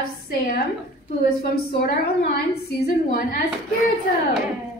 have Sam, who is from Sword Art Online Season 1 as Kirito.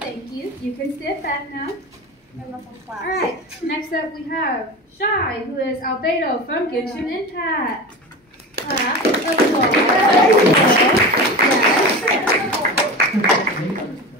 Thank you. You can step back now. Alright, next up we have Shy, who is Albedo from Genshin Impact. Clap.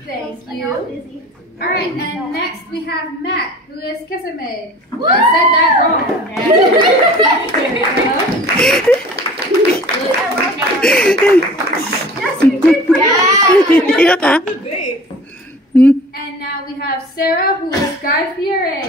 Thank you. Alright, and next we have Matt, who is Kisame. I said that wrong. There you go. And now we have Sarah, who is Guy Fieri.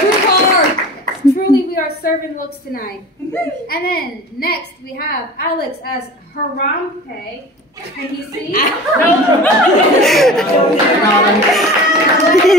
Too hard. Truly, we are serving looks tonight. And then next we have Alex as Harambe. Can you?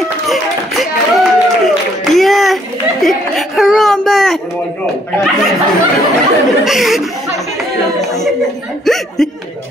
Yeah. Harambe. Where do I go?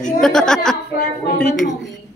Jordan down for our fallen homie.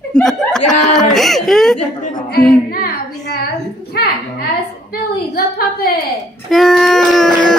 And now we have Kat as Billy the puppet. Yay.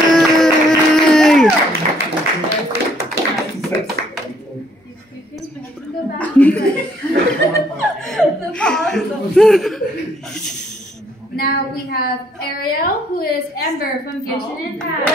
Have Ariel, who is Amber from Genshin oh. Impact.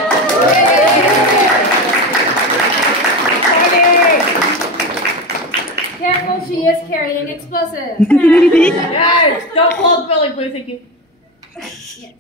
Careful, she is carrying explosives. Yes! Don't hold Billy, please, thank you.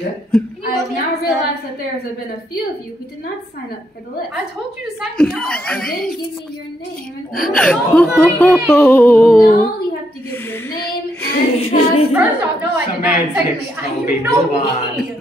I have now realized that there has been a few of you who did not sign up for the list. I told you to sign me up. You didn't give me your name. And Oh. no, oh. you have to give your name and cast. First off, no, I did not. Secondly, I, you know move on. me. I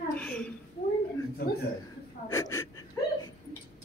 have a form and list oh. to follow.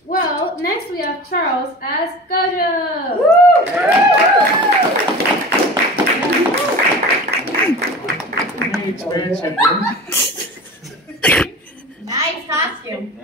Well, next we have Charles as Gojo. Nice costume.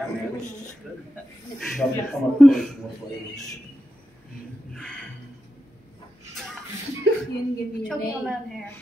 You didn't give me your Choking on name. my hair.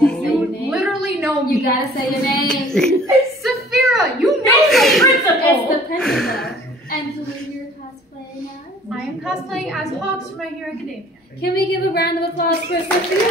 You You name. literally know You gotta say your name. It's Saphira. You know the principal. It's the principal. And who are you cosplaying as? I am cosplaying as Hawks from My Hero Academia. Can we give a round of applause for Sophia?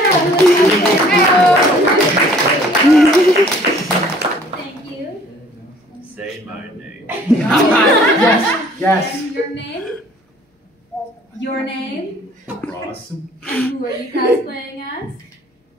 Who is cosplaying? Thank you. Say my name. Yes, yes. And your name? Your name? Ross. And who are you cosplaying as?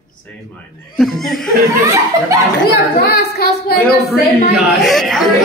Say my name. We are Ross cosplaying Will as Say My. Name.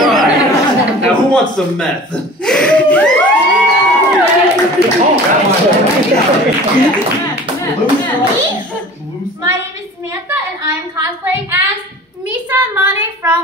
Alright. Now who wants some meth? My name is Samantha, and I am cosplaying as Misa Amane from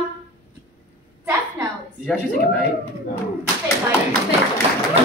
Death Note. Did you actually take a bite? Oh, no. Say bye. Say bye.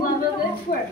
Love of it. Work.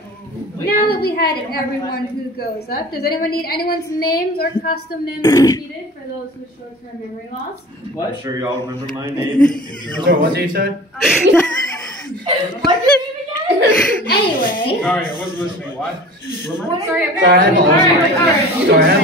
Now that we had everyone who goes up, does anyone need anyone's names or custom names repeated for those with short-term memory loss? I'm sure y'all remember my name. So what did you say? What did you even get? Anyway, Sorry, I wasn't listening. What? Sorry, Sorry, I have All right, all right. Alzheimer's. Sorry, I have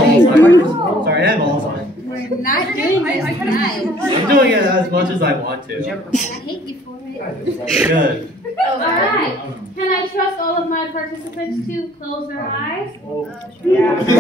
Alzheimer's. Sorry, I have Alzheimer's. we're not doing this tonight. I'm doing it as much as I want to. I hate you for it. Good. Alright, can I trust all of my participants to close their eyes? Oh. Yeah,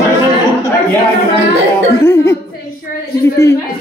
To ensure that you feel the best.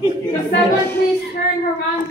Will someone please turn her around?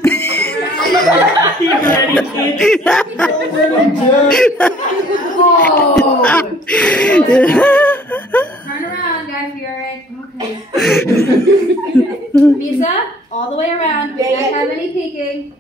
Turn around, guys, you're. Okay. Misa, all the way around. Do not have any peeking?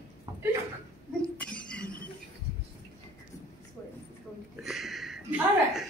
Alright.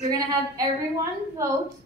We're gonna have everyone vote.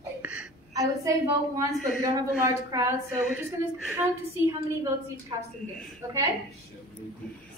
I would say vote once, but we don't have a large crowd, so we're just gonna count to see how many votes each costume gets, okay?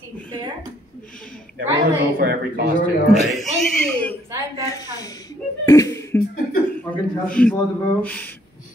Seem fair? Everyone Riley. vote for every costume, right? Thank you, 'cause I'm bad at counting. Our contestants allowed to vote?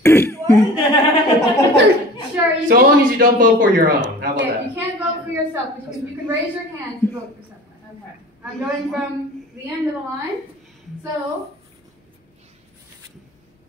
Sure, you So can. long as you don't vote for your own. How about Yeah, you can't vote for yourself, but you can, you can raise your hand to vote for someone. Okay. I'm going from the end of the line. So,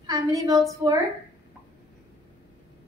how many votes for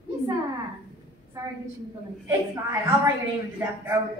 Lisa? Sorry, I did you the link. It's fine. I'll write your name in the death note.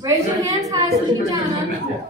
Raise your hands high so we can count them.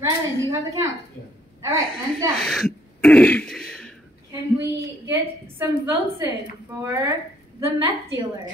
Rylan, do you have the count? All right, hands down. Can we get some votes in for the meth dealer?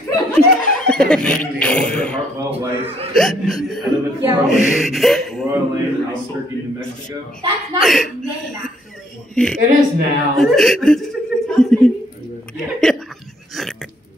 Hartwell Weiss. I live in Yeah. Royal Lane, Royal Lane, Albuquerque, New Mexico. That's not his name, actually. It is now.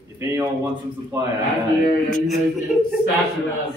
If any of some supply, I have Happy area, you guys get stature as.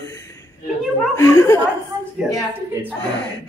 Can you roll one? Yeah. It's fine,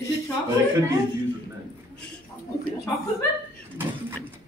Is it but chocolate it could be meth? used with men. Chocolate meth?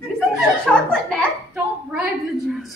Is a chocolate meth. Don't bribe the judge.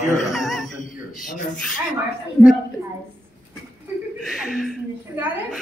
Pure, 100% pure. I'm Marcy Lopez. Have you the got it?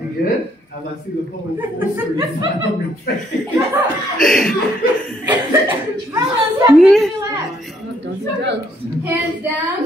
You good? As I see the whole screen sign on your face. Hands down.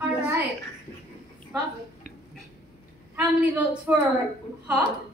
All right. How many votes for Hop?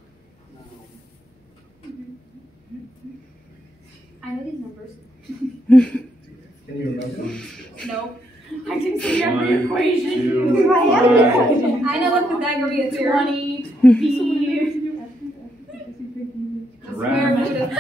I know these numbers. Can you remember? Nope. I can see One, every equation. two, five. I know the Pythagorean theorem. 20, B. The square root of five.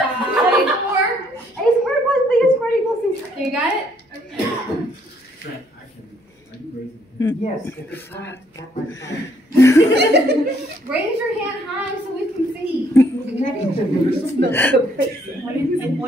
A squared plus b is squared equals c squared. You got it? Trent, I can. Are you raising? Mm-hmm. Yes, if it's not, got my phone. Raise your hand high so we can see.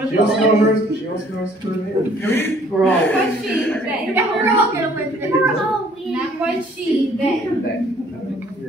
She also knows, she also knows her name. We're all. Not quite she, they. We're all gonna win this. We're all winning. Not quite she, they.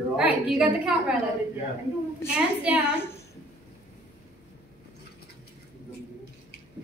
All right, you got the count, Rylan. Yeah. Hands down.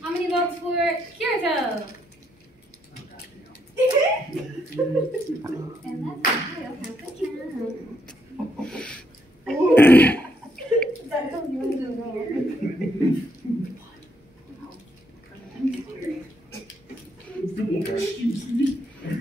How many votes for Kirito? And that's why I'll have to count.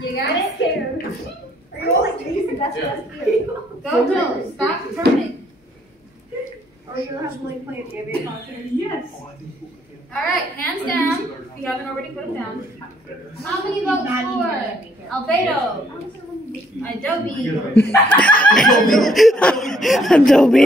You got it? Are you all like these? That's that's you. Go, go, stop turning. Or you have to like play a game of Yes. All right, hands down. If you haven't already put them down. How many votes for Albedo? Adobe. Adobe.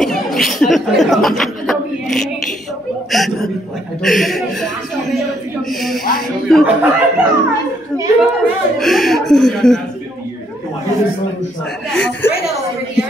That's 50 years. Alfredo over here.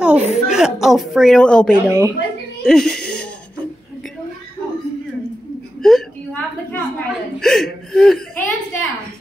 Alf- Alfredo Albedo. Do you have the count, Rylan? Hands down.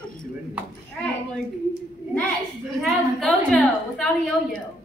All right. Next, we have Gojo without a yo-yo.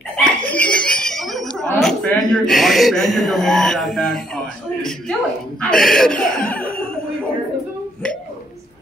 Expand your, expand your domain to that back on. Do it.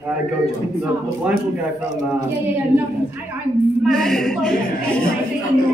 Alright, go, John. The, the blindfold guy from, uh. Yeah, yeah, yeah. No, I, I'm.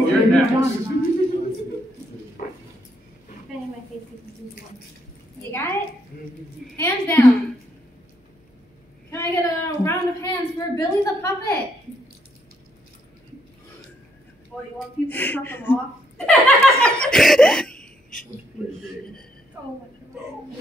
You're next. You got it? Mm-hmm. Hands down. Can I get a round of hands for Billy the Puppet? Well, you want people to cut them off? oh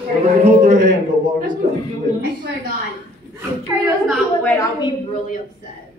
When they hold their hand, go long as go. I swear to God. If Trey does not win, I'll be really upset.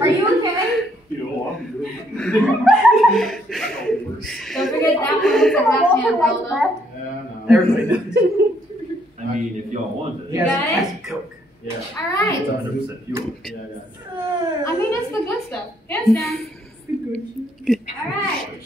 Are you okay? Don't forget that one is a half hand roll though. Yeah, no. Everybody does. I mean, if y'all wanted You it. got it? Coke. Yeah. Alright. It's 100% pure. Yeah, I got it. I mean, it's the good stuff. Hands down. Alright.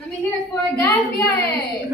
Let me hear it for Guy Fieri.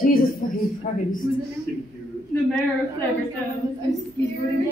Jesus fucking Christ. The mayor of Flavortown. I'm scared.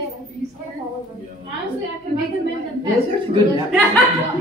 Honestly, I can make them in the Yes, best. there's a good nap.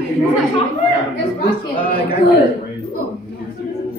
It's rocket. Uh, guy-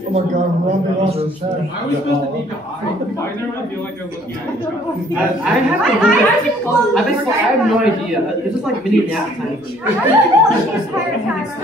Oh my god, I'm running off the track. I was supposed to be behind. Why does everyone feel like I'm looking at each other? I, I have My to eyes are closed. I've been, I have no idea. This is like mini nap time. I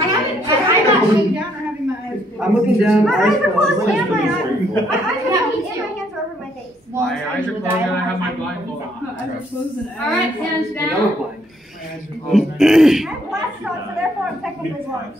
haven't, I, I got Sitting down or having my eyes closed? I'm looking down. My eyes are closed. closed and my eyes. My eyes are closed my hands are over my face. My eyes are closed and I have my blindfold on. eyes are closed and I. All right, hands down. We're blind. I have glasses on, so therefore I'm technically blind.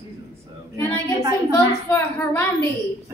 Can I get some votes for Harambe?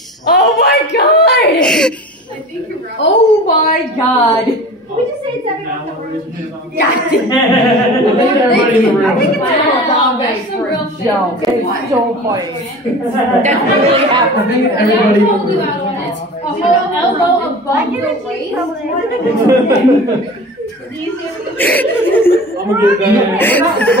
Oh my god! I think you're right. Oh my god! Can we just say it's everyone that we're Yeah. I think everybody in the room. I think it's Wow, everyone. that's some real thing. Joke. It's so funny. That's really I happening. think Yeah, everybody. I totally out on it. A whole elbow I above give the it to you waist. probably. I'm gonna get that.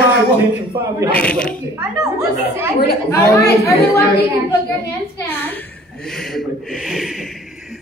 Five, one, five behind the left. I know, listen. I We're give the- it to All right, you. everyone, you can put your hands down.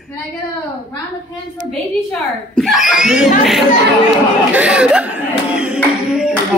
Can I get a round of hands for Baby Shark? Oh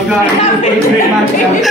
god, I hate blackjack.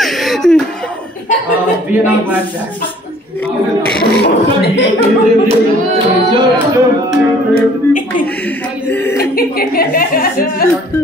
Uh, Vietnam blackjack.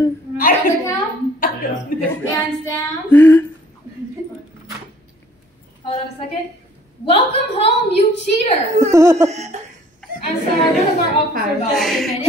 Another count? Yeah. Hands down. Hold on a second. Welcome home, you cheater! I'm sorry, this is our officer dog. Sit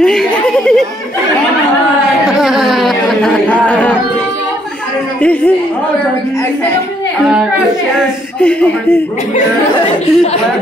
over there. Uh, Right cheers. there.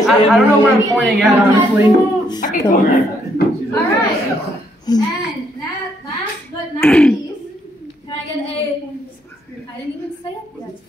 I, I don't know where I'm pointing at, honestly. All right. And that, last but not least, can I get a? I didn't even say it yet.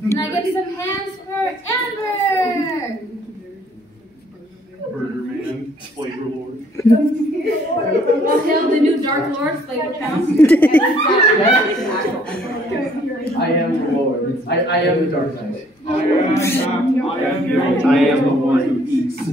Can I get some hands for Amber? Burger Man, Flavor Lord. Also, the new Dark Lord flavor count. I am the Lord. I, I am the dark knight. I am, I am the I am the one who eats.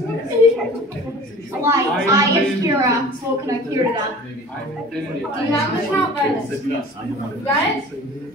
Light. I am Kira. Well, can I cure it up? Do you have the count by this? Got it?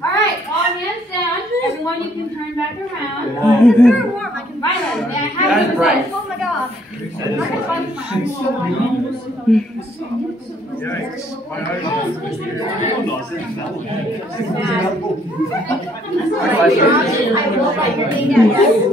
All right, all hands down. Everyone, you can turn back around. It's very warm. I can Violet, may I have the Oh my god. I can find my eyes. I down.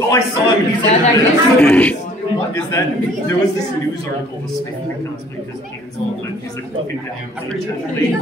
Oh, I saw him. He's like, is that, there was this news article morning that cosplay just canceled, but he's like looking to do pretendly. I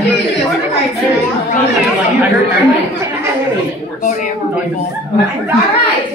heard it. I heard All right,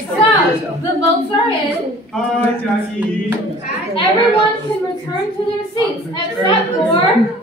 so the votes are in. Hi, Jackie. Everyone can return to their seats except for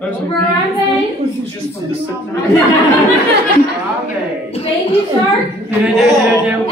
Harambe, Just for the sit Baby Shark, and Amber.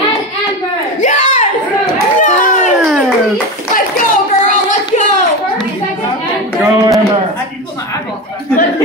Yes! Let's go, girl! Let's go! First, second, and third. Go, Amber. Let's go!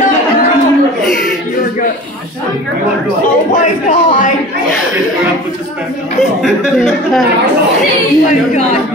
You're good. Oh my god! Put this back on. Oh my god.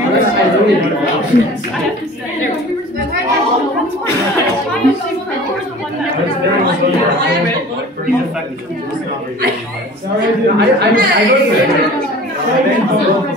Pretty effective. It's not very good. I, I, I go to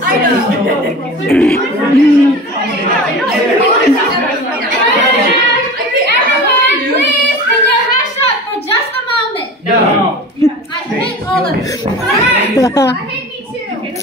I Everyone, please, can you hush up for just a moment? No. I hate all of you. I hate me too.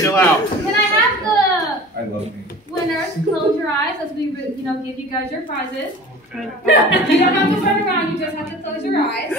Chill out. Can I have the I love me. winners close your eyes as we, you know, give you guys your prizes? You don't have to turn around, you just have to close your eyes.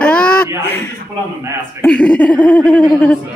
Ah. Yeah, I can just put on the mask. I guess. So,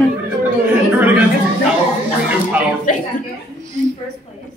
Everybody got some power, new powerful. Second and first place.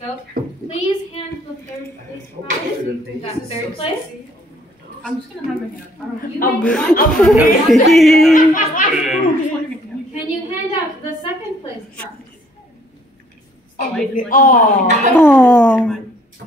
So please hand the third place prize. You got third place. I'm just gonna have my hand. I don't know. You make one. Put it in. Can you hand out the second place prize? Oh, oh. oh.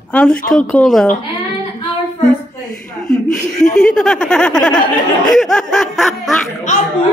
I'll just go oh. cool though. And our first place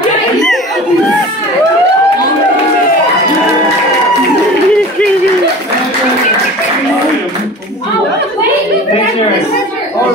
prize.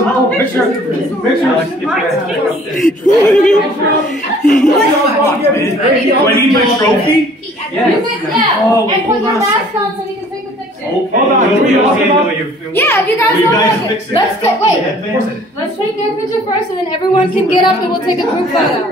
Oh, picture. Picture. Do I need my trophy? You can, yeah. Oh, and put your mask on so we can take a picture. Okay. Hold on, Okay, wait, okay, on. no, you- Yeah, if you guys don't like it. it. Let's take, wait. Let's take their picture first and then everyone can get up and we'll take a group photo.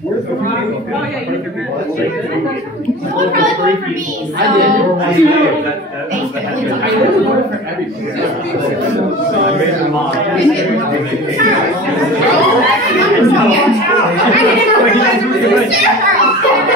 Someone probably voted for me, so. Thank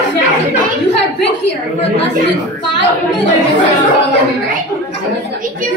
You. have been here for less than five minutes. Thank you.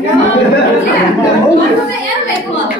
Yeah, one from the anime club.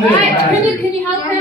Alright, can you, can you help him?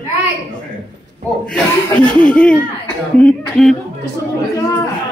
Alright.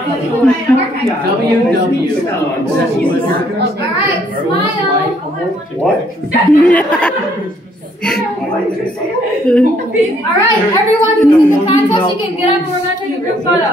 Alright, smile. What? Alright, everyone who's in the contest, you can get up and we're gonna take a group photo.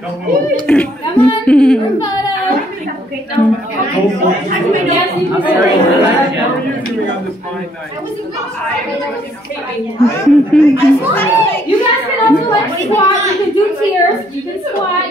Come on, group photo. Yes, you can How are you doing on this fine night? You guys can also like squat, you can do tears, you can squat.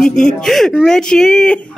Perfect. Richie.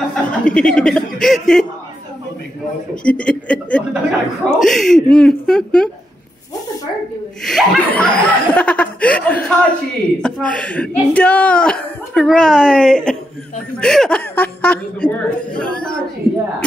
What's the bird doing? Tachi. Duh. Right. The word? Yeah.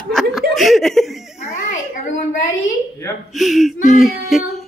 Alright, everyone ready? Yep. Smile.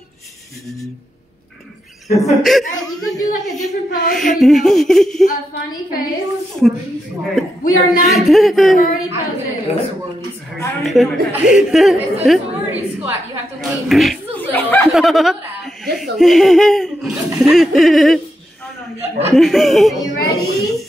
Alright, you can do like a different pose where you know, a uh, funny face. We are not doing sorority poses. It's a sorority squat. You have to lean just a little. Just a little. Are you ready?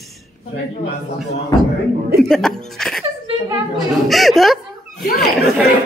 Good.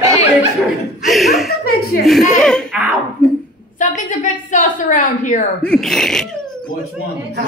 Hey, I got the picture. Hey. Something's a bit sus around here. Which one? Hey,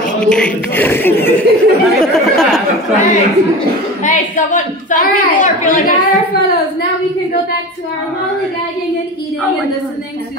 someone, some All people are right, we feeling got our photos. Now we can go back to our lollygagging and eating oh, and listening to.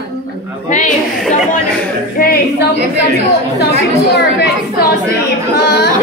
Hey, someone, hey, some, some people, some people are a bit saucy, huh?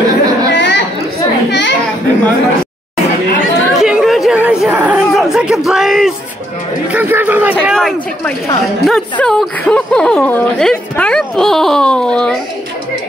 Congratulations on second place. Congratulations. Take my, take my tongue. That's so cool. It's purple.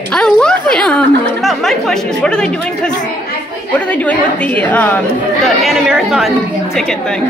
I love him. My question is, what are they doing? Because what are they doing with the um, the Anna Marathon ticket thing?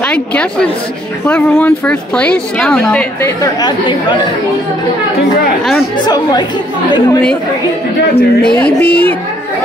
I guess it's whoever won first place. I don't but know. they, they they're at they run it. Congrats. I don't. So I'm like, they go in for free. Congrats, Eric. Maybe,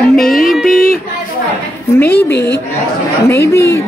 maybe, maybe, maybe.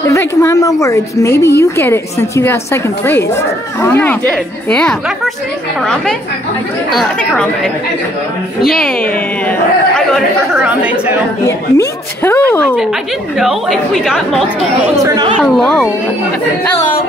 If I can find my words, maybe you get it since you got second place. I don't Yeah, I did. Yeah. My first Harambe? I think Harambe. Yeah. I voted for Harambe too. yeah. Me too. I didn't know if we got multiple votes or not. Hello. Hello.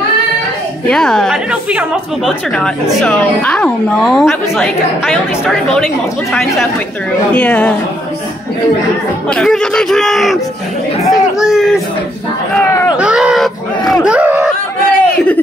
Yeah. I didn't know if we got multiple votes or not. So I don't know. I was like, I only started voting multiple times halfway through. Yeah. Can it to the cans! Second, please! Help!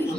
Help!